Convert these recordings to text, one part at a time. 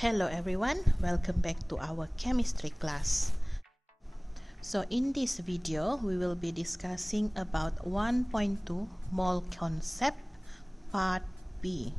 Hello everyone, welcome back to our chemistry class. So in this video, we will be discussing about 1.2 mole concept part B.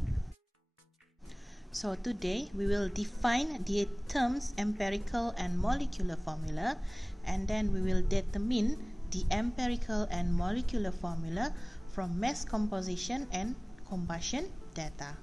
So today we will define the terms empirical and molecular formula and then we will determine the empirical and molecular formula from mass composition and combustion data.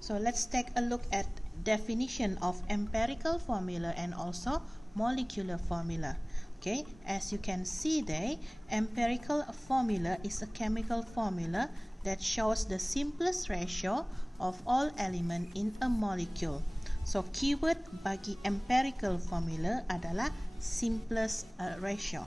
So let's take a look at definition of empirical formula and also molecular formula. Okay, as you can see there, empirical formula is a chemical formula that shows the simplest ratio of all element in a molecule. So keyword bagi empirical formula adalah simplest uh, ratio.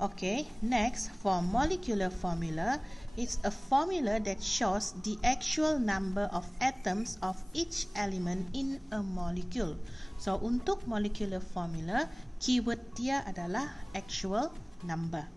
Okay, next for molecular formula, it's a formula that shows the actual number of atoms of each element in a molecule. So untuk molecular formula, keyword dia adalah actual number.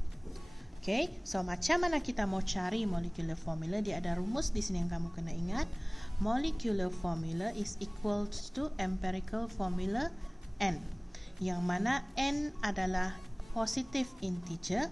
Okay, so macam mana kita mau cari molecular formula? Dia ada rumus di sini yang kamu kena ingat. Molecular formula is equal to empirical formula N. Yang mana N adalah positive integer.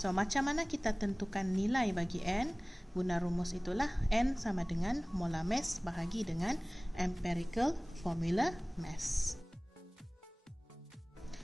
So macam mana kita tentukan nilai bagi n? Guna rumus itulah n sama dengan molar mass bahagi dengan empirical formula mass.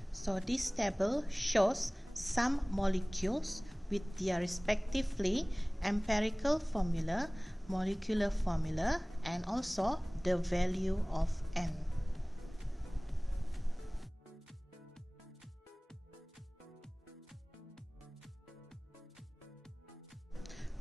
So this table shows some molecules with their respectively empirical formula, molecular formula and also the value of n.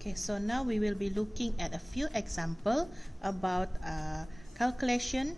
Okay, so now we will be looking at a few example about uh, calculation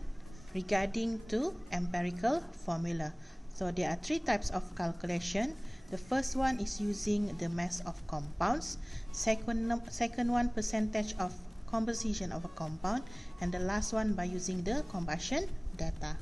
regarding to empirical formula. So there are three types of calculation. The first one is using the mass of compounds. Second, second one percentage of composition of a compound, and the last one by using the combustion data.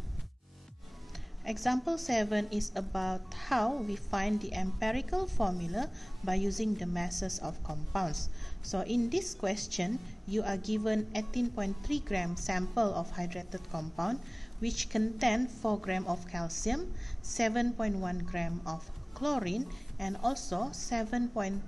Example 7 is about how we find the empirical formula by using the masses of compounds. So in this question, you are given 18.3 gram sample of hydrated compound which contain 4 gram of calcium, 7.1 gram of chlorine and also 7.2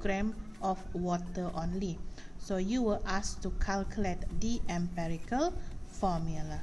gram of water only. So you were asked to calculate the empirical formula.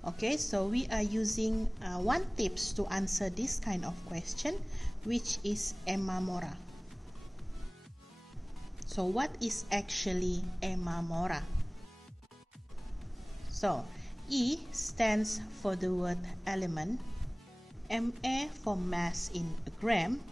Okay, so we are using uh, one tips to answer this kind of question, which is Emma Mora. So what is actually Emma Mora? So E stands for the word element, Ma for mass in gram,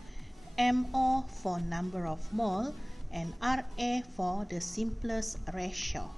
Mo for number of mole, and Ra for the simplest ratio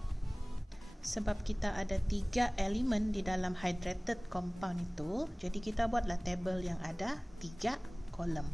sebab kita ada tiga elemen di dalam hydrated compound itu. Jadi kita buatlah table yang ada tiga kolom.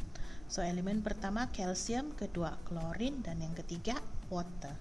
So elemen pertama kalsium kedua klorin dan yang ketiga water.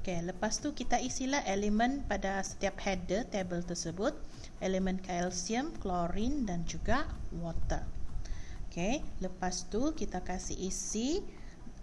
Okay, lepas tu kita isilah elemen pada setiap header table tersebut. Elemen kalsium, klorin dan juga water. Okay, lepas tu kita kasih isi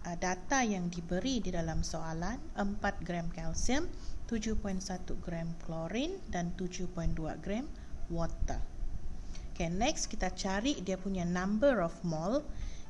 uh, data yang diberi di dalam soalan 4 gram kalsium 7.1 gram klorin dan 7.2 gram water. Okay, next kita cari dia punya number of mole.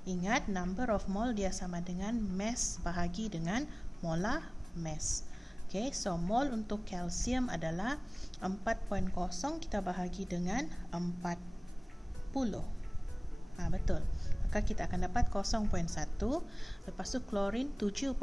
Ingat number of mole dia sama dengan mass bahagi dengan molar mass. Okay, so mole untuk kalsium adalah 4.0 kita bahagi dengan 40. Ah betul maka kita akan dapat 0.1 lepas tu klorin 7.1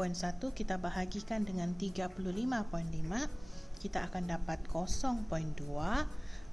kita bahagikan dengan 35.5 kita akan dapat 0.2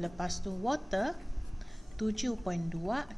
lepas tu water 7.2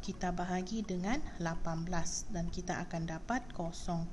kita bahagi dengan 18 dan kita akan dapat 0.4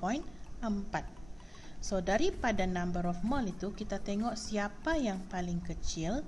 so daripada number of mole itu kita tengok siapa yang paling kecil.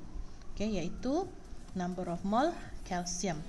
Okay, iaitu number of mole calcium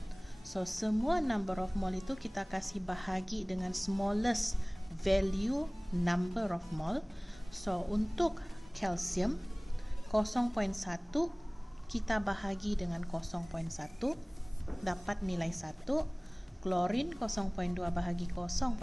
So semua number of mole itu kita kasih bahagi dengan smallest value number of mole. So untuk calcium 0.1 kita bahagi dengan 0.1 dapat nilai 1. Klorin 0.2 bahagi 0.1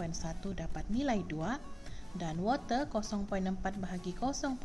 dapat nilai 2 dan water 0.4 bahagi 0.1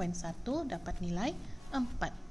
dapat nilai 4.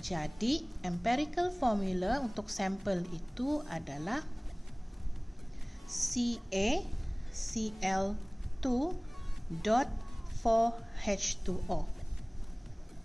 Jadi, empirical formula untuk sampel itu adalah CaCl2 dot 4H2O.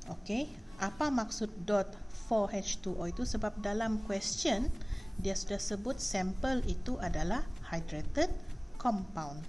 Okey, apa maksud dot 4H2O itu sebab dalam question dia sudah sebut sampel itu adalah hydrated compound.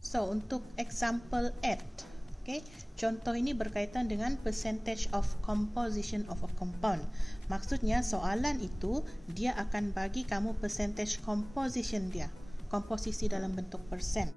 So untuk example 8 Okay. Contoh ini berkaitan dengan percentage of composition of a compound. Maksudnya soalan itu dia akan bagi kamu percentage composition dia. Komposisi dalam bentuk persen.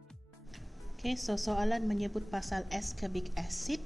Okay, so soalan menyebut pasal ascorbic acid.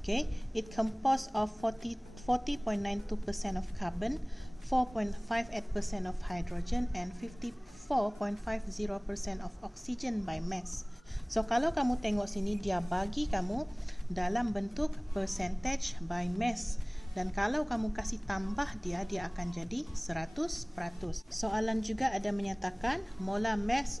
Okay, it composed of 40 40.92% of carbon, 4.58% of hydrogen and 54.50% of oxygen by mass. So kalau kamu tengok sini dia bagi kamu dalam bentuk percentage by mass dan kalau kamu kasih tambah dia dia akan jadi 100%. Soalan juga ada menyatakan molar mass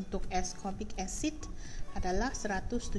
untuk ascorbic acid adalah 176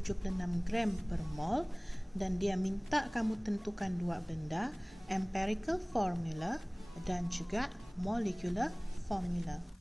gram per mol dan dia minta kamu tentukan dua benda empirical formula dan juga molecular formula.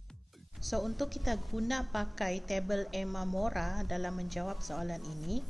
So untuk kita guna pakai tabel Emma Mora dalam menjawab soalan ini,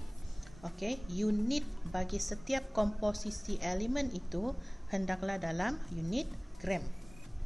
okay, unit bagi setiap komposisi elemen itu hendaklah dalam unit gram.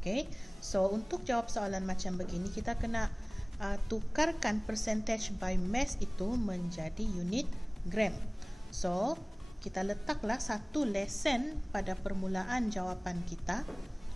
Okay, so untuk jawab soalan macam begini kita kena uh, tukarkan percentage by mass itu menjadi unit gram. So kita letaklah satu lesen pada permulaan jawapan kita.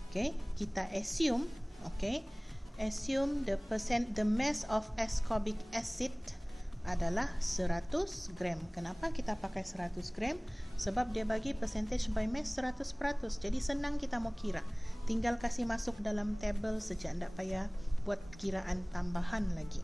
Okay, kita assume, okay assume the percent the mass of ascorbic acid adalah 100 gram. Kenapa kita pakai 100 gram? Sebab dia bagi percentage by mass 100%. Jadi senang kita mau kira. Tinggal kasih masuk dalam table sejak tidak payah buat kiraan tambahan lagi.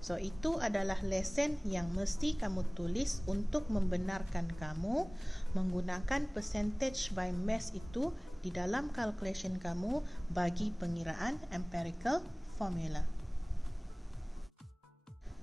So itu adalah lesson yang mesti kamu tulis untuk membenarkan kamu menggunakan percentage by mass itu di dalam calculation kamu bagi pengiraan empirical formula.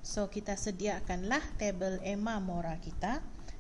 So kita sediakanlah table Emma Mora kita,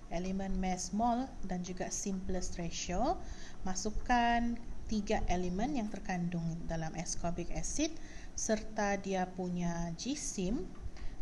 elemen mass mol dan juga simplest ratio. Masukkan tiga elemen yang terkandung dalam ascorbic acid serta dia punya GSIM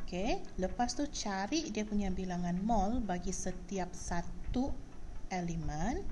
Okey, lepas tu cari dia punya bilangan mol bagi setiap satu elemen.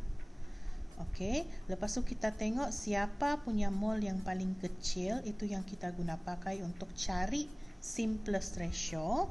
Okey, lepas tu kita tengok siapa punya mol yang paling kecil itu yang kita guna pakai untuk cari simplest ratio.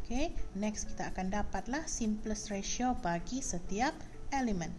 Okey, next kita akan dapatlah simplest ratio bagi setiap elemen.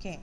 Okey.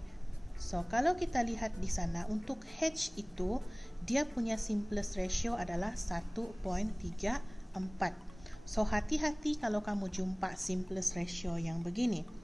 So kalau kita lihat di sana untuk H itu dia punya simplest ratio adalah 1.34. So hati-hati kalau kamu jumpa simplest ratio yang begini.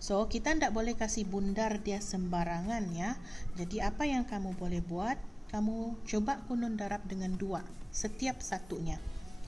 So kita tidak boleh kasih bundar dia sembarangan ya. Jadi apa yang kamu boleh buat? Kamu coba kunun darab dengan dua setiap satunya.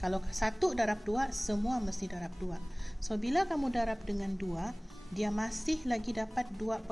Kalau satu darab dua, semua mesti darab dua. So bila kamu darab dengan dua, dia masih lagi dapat 2.68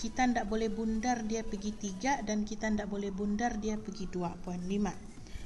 kita tidak boleh bundar dia pergi 3 dan kita tidak boleh bundar dia pergi 2.5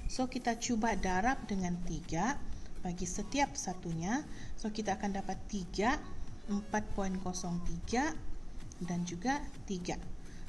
so kita cuba darab dengan 3 bagi setiap satunya so kita akan dapat 3 4.03 dan juga 3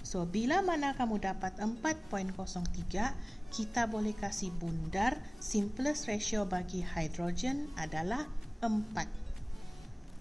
so bila mana kamu dapat 4.03 kita boleh kasih bundar. Simplest ratio bagi hidrogen adalah 4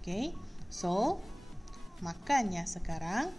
Okay, so makanya sekarang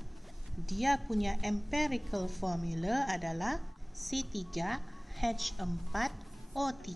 dia punya empirical formula adalah C3H4O3.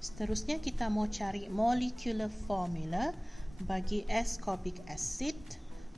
Seterusnya kita mau cari molecular formula bagi ascorbic acid.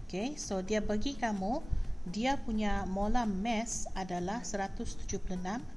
Okay, so dia bagi kamu dia punya molar mass adalah 176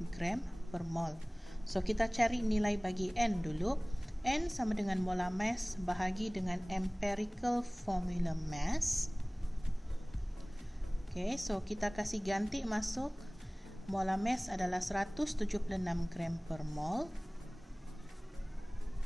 gram per mol. So kita cari nilai bagi N dulu. N sama dengan molar mass bahagi dengan empirical formula mass. Okey, so kita kasih ganti masuk molar mass adalah 176 gram per mol.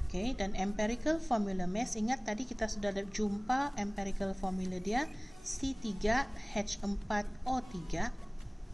Okey, dan empirical formula mass ingat tadi kita sudah jumpa empirical formula dia C3H4O3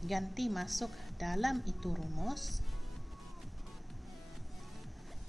ganti masuk dalam itu rumus.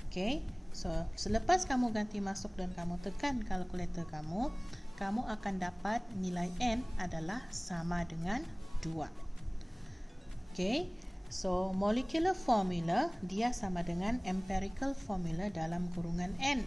Okey, so selepas kamu ganti masuk dan kamu tekan kalkulator kamu, kamu akan dapat nilai N adalah sama dengan 2. Okay, so molecular formula dia sama dengan empirical formula dalam kurungan N.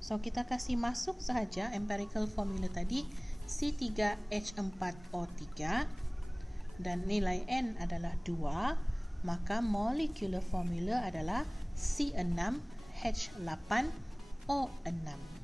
So kita kasih masuk sahaja empirical formula tadi C3H4O3 dan nilai N adalah 2 maka molecular formula adalah C6H8O6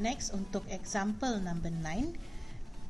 Next untuk example number 9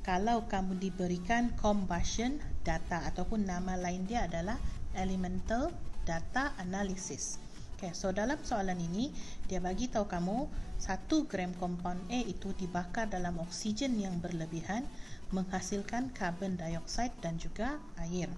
kalau kamu diberikan combustion data ataupun nama lain dia adalah elemental data analysis. Okay, so dalam soalan ini dia bagi tahu kamu 1 gram compound A itu dibakar dalam oksigen yang berlebihan menghasilkan carbon dioxide dan juga air.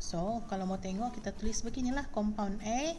So, kalau mau tengok kita tulis beginilah. Compound A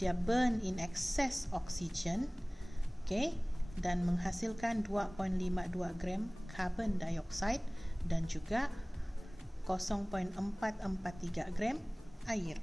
dia burn in excess oxygen okay, dan menghasilkan 2.52 gram carbon dioxide dan juga 0.443 gram air.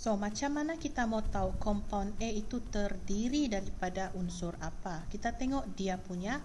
So, macam mana kita mau tahu compound A itu terdiri daripada unsur apa? Kita tengok dia punya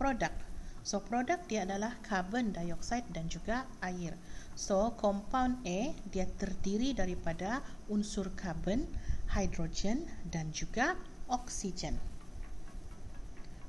produk. So, produk dia adalah carbon dioxide dan juga air. So, compound A dia terdiri daripada unsur carbon, hidrogen dan juga oksigen.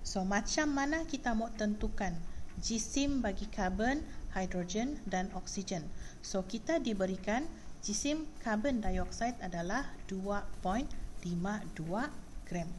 So, macam mana kita mau tentukan jisim bagi carbon, hidrogen dan oksigen? So, kita diberikan jisim carbon dioxide adalah 2.52 gram.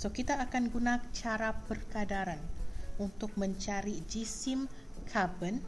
So kita akan guna cara perkadaran untuk mencari jisim carbon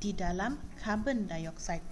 di dalam carbon dioxide.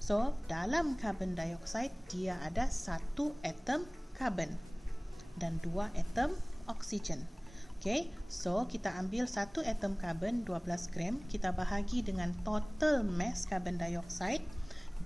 So dalam carbon dioxide dia ada satu atom carbon dan dua atom oksigen. Okay, so kita ambil satu atom carbon 12 gram, kita bahagi dengan total mass carbon dioxide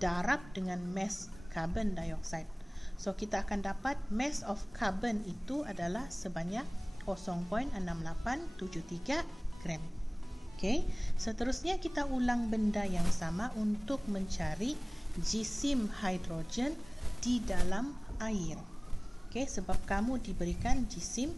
darab dengan mass carbon dioxide. So kita akan dapat mass of carbon itu adalah sebanyak 0.6873 gram. Okay. Seterusnya kita ulang benda yang sama untuk mencari jisim hidrogen di dalam air. Okay. Sebab kamu diberikan jisim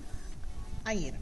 air.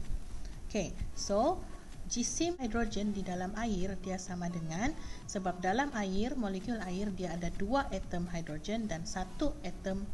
Okay. So jisim hidrogen di dalam air dia sama dengan sebab dalam air molekul air dia ada dua atom hidrogen dan satu atom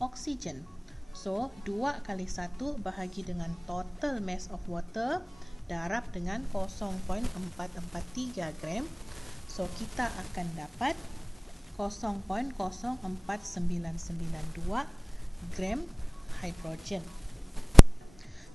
oksigen. So, dua kali satu bahagi dengan total mass of water darab dengan 0.443 gram. So, kita akan dapat 0.04992 gram hidrogen.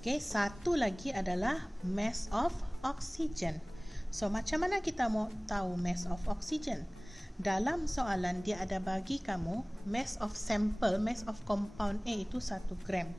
Okay, satu lagi adalah mass of oxygen. So, macam mana kita mau tahu mass of oxygen? Dalam soalan, dia ada bagi kamu mass of sample, mass of compound A itu 1 gram.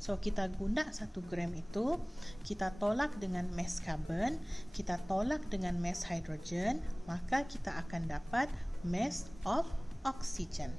So, kita guna 1 gram itu, kita tolak dengan mass carbon, kita tolak dengan mass hydrogen, maka kita akan dapat mass of oxygen,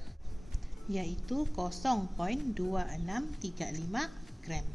iaitu 0.2635 gram.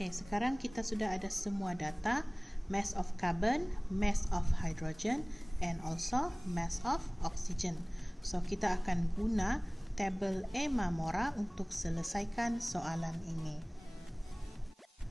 Okey, sekarang kita sudah ada semua data mass of carbon, mass of hydrogen and also mass of oxygen. So kita akan guna tabel EMA Mora untuk selesaikan soalan ini.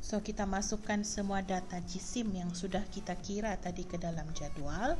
So kita masukkan semua data jisim yang sudah kita kira tadi ke dalam jadual.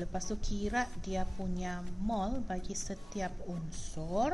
Lepas tu kira dia punya mol bagi setiap unsur.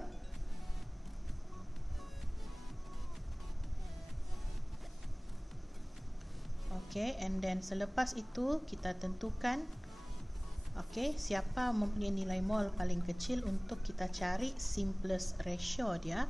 Okay, and then selepas itu kita tentukan okay, siapa mempunyai nilai mol paling kecil untuk kita cari simplest ratio dia.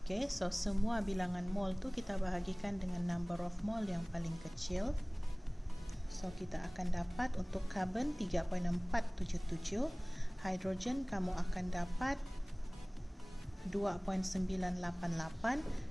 Okay, so semua bilangan mol tu kita bahagikan dengan number of mol yang paling kecil. So kita akan dapat untuk carbon 3.477, hydrogen kamu akan dapat 2.988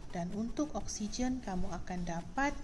dan untuk oksigen kamu akan dapat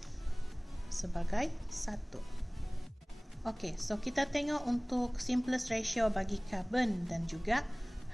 sebagai satu. Okey, so kita tengok untuk simplest ratio bagi carbon dan juga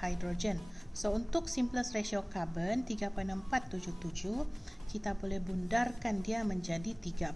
hydrogen. So untuk simplest ratio carbon 3.477, kita boleh bundarkan dia menjadi 3.5.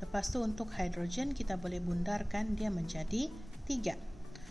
Lepas tu untuk hydrogen kita boleh bundarkan dia menjadi 3.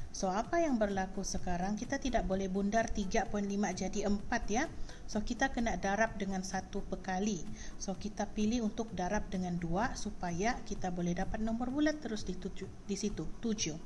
So apa yang berlaku sekarang kita tidak boleh bundar 3.5 jadi 4 ya. So kita kena darab dengan satu pekali. So kita pilih untuk darab dengan 2 supaya kita boleh dapat nombor bulat terus di, tuju, di situ 7.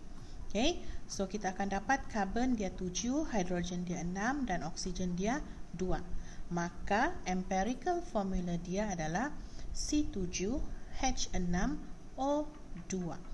Okay. So kita akan dapat karbon dia 7, hidrogen dia 6 dan oksigen dia 2. Maka empirical formula dia adalah C7H6O2.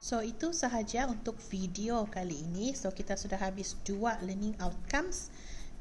So itu sahaja untuk video kali ini. So kita sudah habis dua learning outcomes.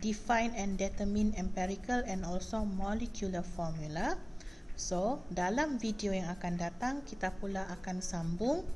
Define and determine empirical and also molecular formula. So dalam video yang akan datang kita pula akan sambung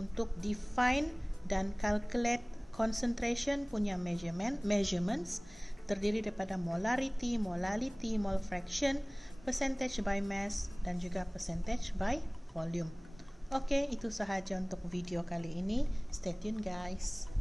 untuk define dan calculate concentration punya measurement measurements terdiri daripada molarity, molality, mole fraction, percentage by mass dan juga percentage by volume. Okey, itu sahaja untuk video kali ini. Stay tune guys.